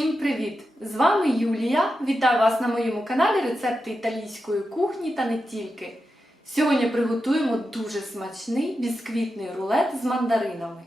Всім привіт! З вами Юлія. Вітаю вас на моєму каналі Рецепти італійської кухні та не тільки. Сьогодні приготуємо дуже смачний бісквітний рулет з мандаринами.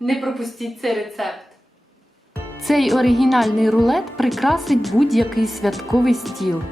Не пропустіть цей рецепт. Цей оригінальний рулет прикрасить будь-який святковий стіл.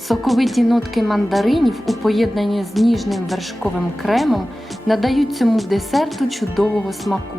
Соковиті нотки мандаринів у поєднанні з ніжним вершковим кремом надають цьому десерту чудового смаку,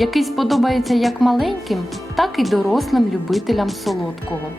який сподобається як маленьким, так і дорослим любителям солодкого.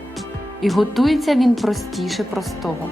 І готується він простіше простого.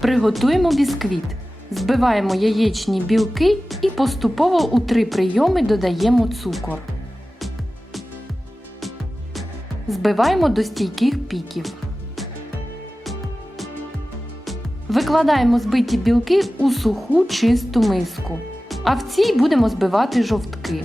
Приготуємо бісквіт. Збиваємо яєчні білки і поступово у три прийоми додаємо цукор. Збиваємо до стійких піків. Викладаємо збиті білки у суху чисту миску. А в цій будемо збивати жовтки.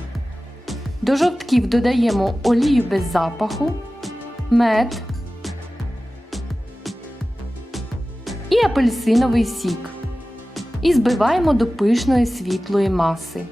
До жовтків додаємо олію без запаху, мед і апельсиновий сік. І збиваємо до пишної світлої маси.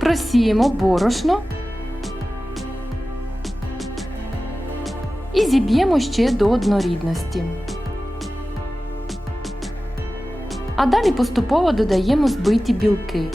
Просіємо борошно і зіб'ємо ще до однорідності. А далі поступово додаємо збиті білки.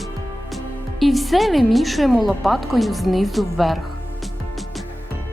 І все вимішуємо лопаткою знизу вверх.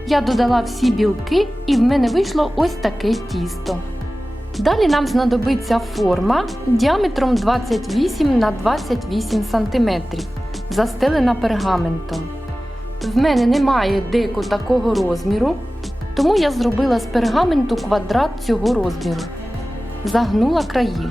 Я додала всі білки і в мене вийшло ось таке тісто. Далі нам знадобиться форма діаметром 28 на 28 см, застелена пергаментом. В мене немає деку такого розміру, тому я зробила з пергаменту квадрат цього розміру. Загнула краї.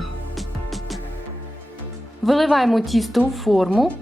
Виливаємо тісто у форму,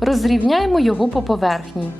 розрівняємо його по поверхні.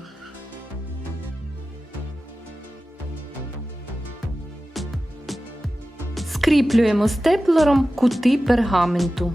Скріплюємо степлером кути пергаменту.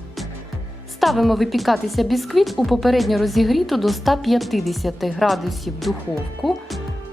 Ставимо випікатися бісквіт у попередньо розігріту до 150 градусів духовку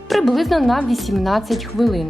приблизно на 18 хвилин.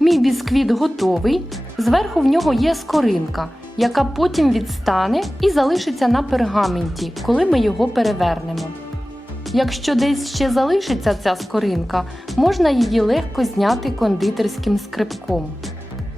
Мій бісквіт готовий. Зверху в нього є скоринка, яка потім відстане і залишиться на пергаменті, коли ми його перевернемо. Якщо десь ще залишиться ця скоринка, можна її легко зняти кондитерським скрипком.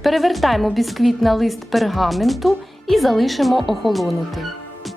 Перевертаємо бісквіт на лист пергаменту і залишимо охолонути.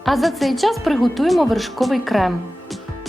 А за цей час приготуємо вершковий крем.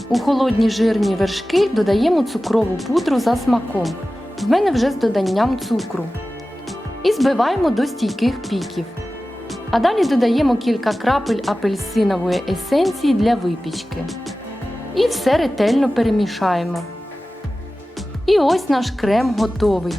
У холодні жирні вершки додаємо цукрову пудру за смаком. В мене вже з доданням цукру. І збиваємо до стійких піків. А далі додаємо кілька крапель апельсинової есенції для випічки. І все ретельно перемішаємо. І ось наш крем готовий.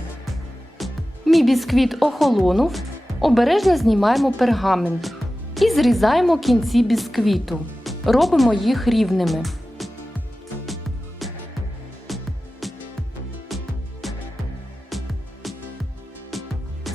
Мій бісквіт охолонув, обережно знімаємо пергамент і зрізаємо кінці бісквіту. Робимо їх рівними.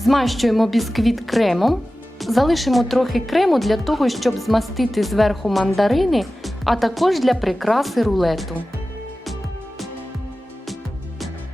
Змащуємо бісквіт кремом. Залишимо трохи крему для того, щоб змастити зверху мандарини, а також для прикраси рулету.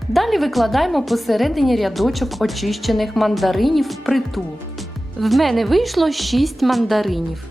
Далі викладаємо посередині рядочок очищених мандаринів притул. В мене вийшло 6 мандаринів.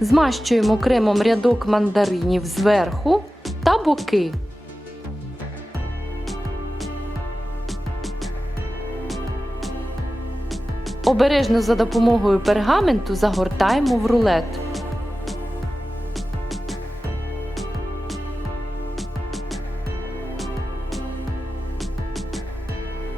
Змащуємо кремом рядок мандаринів зверху та боки. Обережно за допомогою пергаменту загортаємо в рулет.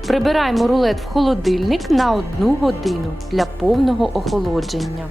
Прибираємо рулет в холодильник на 1 годину для повного охолодження.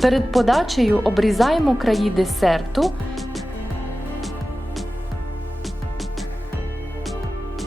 Перед подачею обрізаємо краї десерту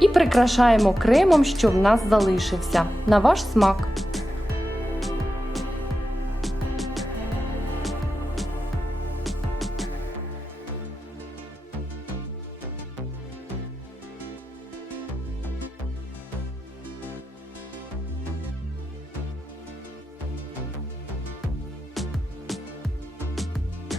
і прикрашаємо кремом, що в нас залишився, на ваш смак.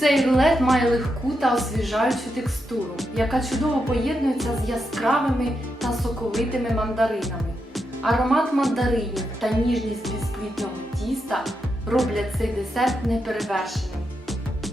Цей рулет має легку та освіжаючу текстуру, яка чудово поєднується з яскравими та соковитими мандаринами. Аромат мандаринів та ніжність бісквітного тіста роблять цей десерт неперевершеним.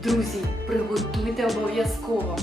Друзі, приготуйте обов'язково.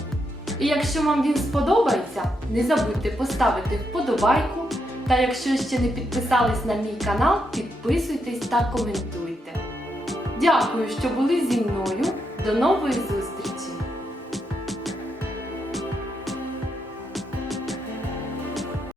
І якщо вам він сподобається, не забудьте поставити вподобайку. Та якщо ще не підписались на мій канал, підписуйтесь та коментуйте. Дякую, що були зі мною. До нової зустрічі!